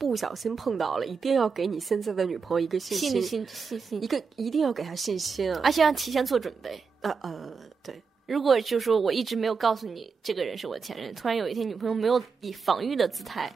不小心碰到了，一定要给你现在的女朋友一个信心，信信心，一个一定要给她信心啊，而且要提前做准备。呃呃，对，如果就说我一直没有告诉你这个人是我前任，突然有一天女朋友没有以防御的姿态。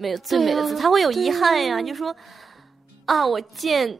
没有最美的字，他会有遗憾呀。就说啊，我见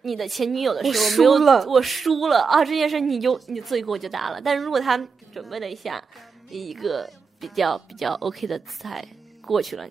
你的前女友的时候，没有我输了啊，这件事你就你罪过就大了。但是如果他准备了一下，一个比较比较 OK 的姿态过去了，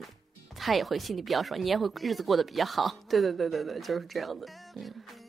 他也会心里比较爽，你也会日子过得比较好。对对对对对，就是这样的。嗯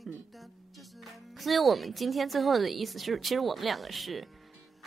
嗯。所以我们今天最后的意思是，其实我们两个是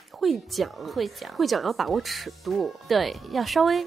会讲，会讲，会讲，要把握尺度。对，要稍微。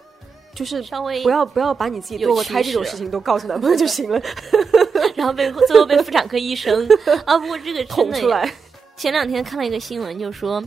就是稍微不要不要把你自己堕过胎这种事情都告诉男朋友就行了，然后被最后被妇产科医生 啊，不过这个捅出来。前两天看了一个新闻，就说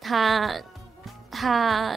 他他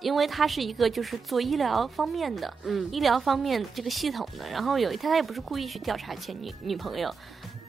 因为他是一个就是做医疗方面的，嗯，医疗方面这个系统的，然后有一天他也不是故意去调查前女女朋友，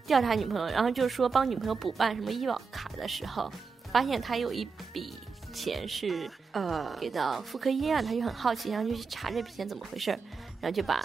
调查女朋友，然后就是说帮女朋友补办什么医保卡的时候，发现他有一笔。钱是呃。给到妇科医院，他就很好奇，然后就去查这笔钱怎么回事儿，然后就把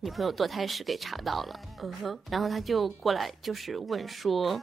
女朋友堕胎史给查到了，嗯哼，然后他就过来就是问说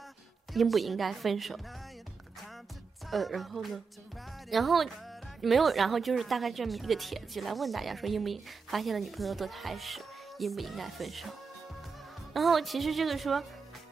应不应该分手，呃，然后呢，然后没有，然后就是大概这么一个帖子就来问大家说应不应发现了女朋友堕胎史应不应该分手，然后其实这个说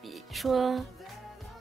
比说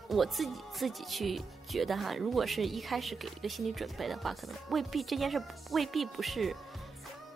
我自己自己去。觉得哈，如果是一开始给一个心理准备的话，可能未必这件事未必不是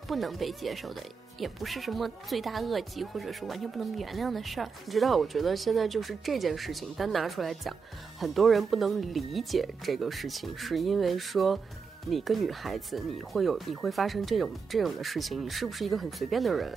不能被接受的，也不是什么罪大恶极，或者是完全不能原谅的事儿。你知道，我觉得现在就是这件事情单拿出来讲，很多人不能理解这个事情，是因为说你一个女孩子，你会有你会发生这种这种的事情，你是不是一个很随便的人？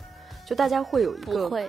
就大家会有一个。不会。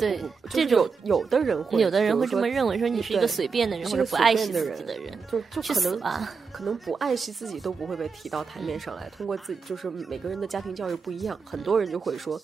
对，这种有的人会，有的人会这么认为，说你是一个随便的人，或者不爱惜自己的人，就就可能吧，可能不爱惜自己都不会被提到台面上来。通过自己，就是每个人的家庭教育不一样，很多人就会说，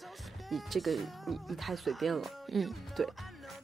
你这个你你太随便了。嗯，对。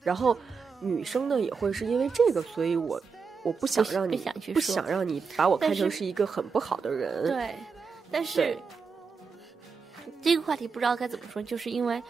然后女生呢也会是因为这个，所以我我不想让你不想让你把我看成是一个很不好的人。对，但是这个话题不知道该怎么说，就是因为。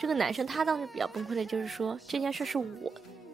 这个男生他当时比较崩溃的就是说这件事是我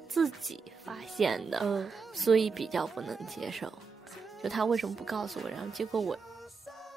自己发现的，嗯，所以比较不能接受。就他为什么不告诉我？然后结果我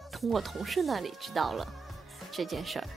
通过同事那里知道了这件事儿，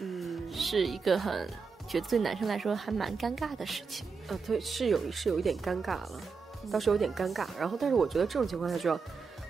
嗯，是一个很觉得对男生来说还蛮尴尬的事情。呃，对，是有是有一点尴尬了，倒是有点尴尬。然后，但是我觉得这种情况下就要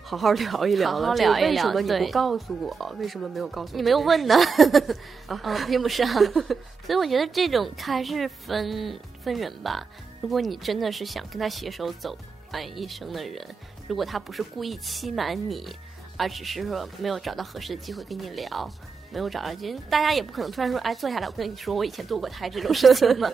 好好聊一聊好好聊一聊。为什么你不告诉我？为什么没有告诉我？你没有问呢？啊，并不是啊。所以我觉得这种还是分分人吧。如果你真的是想跟他携手走完一生的人，如果他不是故意欺瞒你，而只是说没有找到合适的机会跟你聊，没有找到，其实大家也不可能突然说，哎，坐下来，我跟你说，我以前堕过胎这种事情嘛。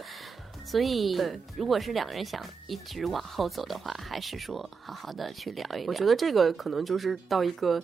所以，如果是两个人想一直往后走的话，还是说好好的去聊一聊。我觉得这个可能就是到一个，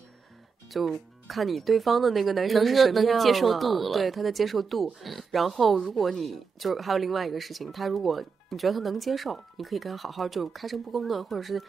就看你对方的那个男生是什么样接受度，对他的接受度。然后，如果你就是还有另外一个事情，他如果你觉得他能接受，你可以跟他好好就开诚布公的，或者是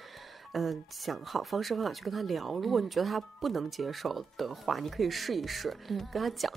嗯想好方式方法去跟他聊。如果你觉得他不能接受的话，你可以试一试，跟他讲。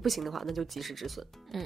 不行的话，那就及时止损。嗯，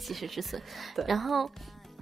及时止损。对，然后，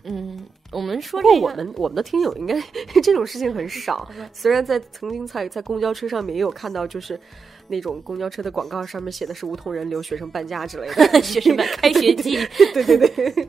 嗯，我们说，不过我们我们的听友应该 这种事情很少。虽然在曾经在在公交车上面也有看到，就是那种公交车的广告上面写的是无痛人流、学生半价之类的，学生们开学季。对对对。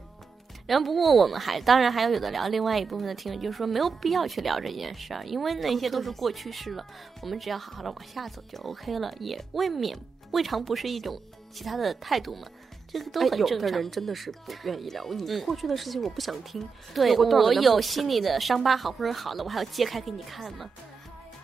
然后，不过我们还当然还要有的聊。另外一部分的听友就是说，没有必要去聊这件事儿，因为那些都是过去式了。我们只要好好的往下走就 OK 了，也未免未尝不是一种。其他的态度嘛，这个都很正常。有的人真的是不愿意聊你过去的事情，我不想听。对我有心里的伤疤，好或者好了，我还要揭开给你看吗？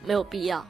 没有必要。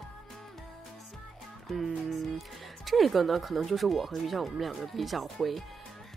嗯，这个呢，可能就是我和于酱我们两个比较会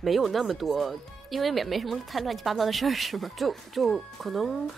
没有那么多，因为没没什么太乱七八糟的事儿，是吗？就就可能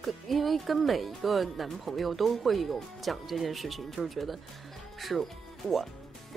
跟因为跟每一个男朋友都会有讲这件事情，就是觉得是我。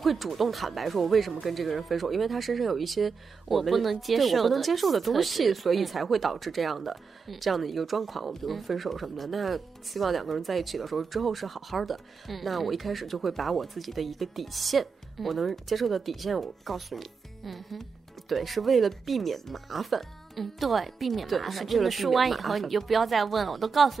会主动坦白说，我为什么跟这个人分手？因为他身上有一些我不能接受、我不能接受的东西，所以才会导致这样的这样的一个状况。我比如分手什么的，那希望两个人在一起的时候之后是好好的。那我一开始就会把我自己的一个底线，我能接受的底线，我告诉你。嗯哼，对，是为了避免麻烦。嗯，对，避免麻烦。真的说完以后，你就不要再问了。我都告诉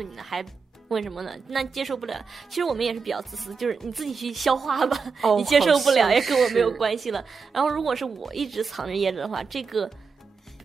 你了，还。为什么呢？那接受不了。其实我们也是比较自私，就是你自己去消化吧。你接受不了也跟我没有关系了。然后如果是我一直藏着掖着的话，这个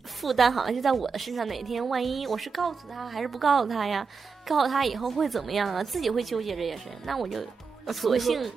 负担好像就在我的身上。哪天万一我是告诉他还是不告诉他呀？告诉他以后会怎么样啊？自己会纠结这些事。那我就索性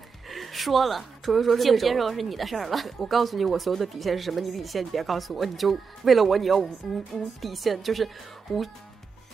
说了。除非说接不接受是你的事儿了。我告诉你，我所有的底线是什么？你底线你别告诉我，你就为了我你要无无无底线，就是无。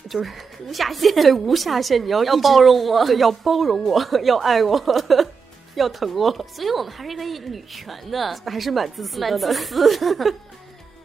就是无下限，对无下限，你要要包容我，对要包容我，要爱我，要疼我。所以我们还是一个女权的，还是蛮自私的。蛮自私。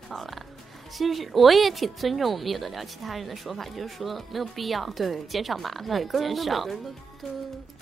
好了，其实我也挺尊重我们有的聊其他人的说法，就是说没有必要，对减少麻烦，减少。每个人的都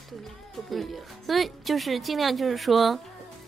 对都不一样，所以就是尽量就是说，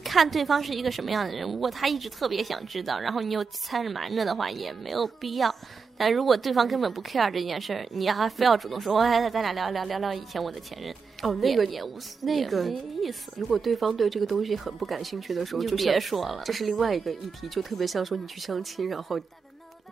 看对方是一个什么样的人。如果他一直特别想知道，然后你又猜着瞒着的话，也没有必要。但如果对方根本不 care 这件事儿，你还非要主动说，我还咱俩聊聊聊聊以前我的前任哦，那个也无那个意思。如果对方对这个东西很不感兴趣的时候，就别说了。这是另外一个议题，就特别像说你去相亲，然后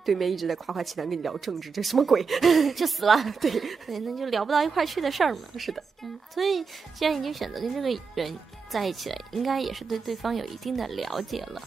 对面一直在夸夸其谈跟你聊政治，这什么鬼？就死了。对对，那就聊不到一块去的事儿嘛。是的，嗯，所以既然已经选择跟这个人在一起了，应该也是对对方有一定的了解了。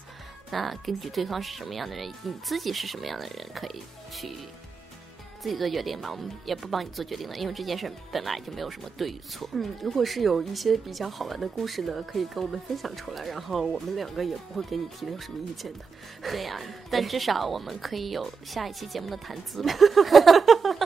那根据对方是什么样的人，你自己是什么样的人，可以去。自己做决定吧，我们也不帮你做决定了，因为这件事本来就没有什么对与错。嗯，如果是有一些比较好玩的故事呢，可以跟我们分享出来，然后我们两个也不会给你提的有什么意见的。对呀，但至少我们可以有下一期节目的谈资吧。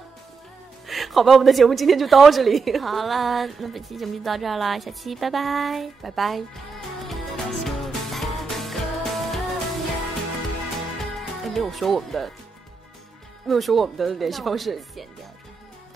好吧，我们的节目今天就到这里。好了，那本期节目就到这儿了，下期拜拜，拜拜。哎，没有说我们的。没有说我们的联系方式，剪掉，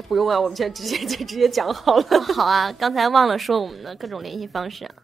不用啊，我们现在直接就直接讲好了。好啊，刚才忘了说我们的各种联系方式啊，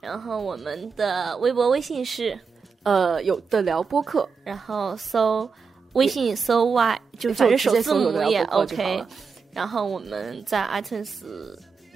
然后我们的微博、微信是，呃，有的聊播客，然后搜微信搜 Y，就反正首字母也 OK，然后我们在 iTunes。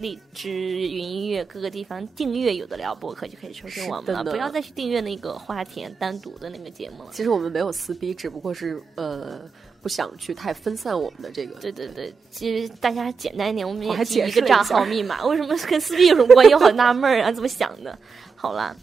荔枝、云音乐各个地方订阅有的聊播客就可以收听我们了，不要再去订阅那个花田单独的那个节目了。其实我们没有撕逼，只不过是呃不想去太分散我们的这个。对对对，其实大家简单一点，我们也记一个账号密码。为什么跟撕逼有什么关系？我好纳闷啊，怎么想的？好啦，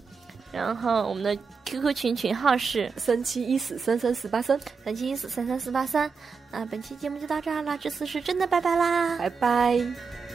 然后我们的 QQ 群群号是三七一四三三四八三三七一四三三四八三。那本期节目就到这儿啦，这次是真的拜拜啦，拜拜。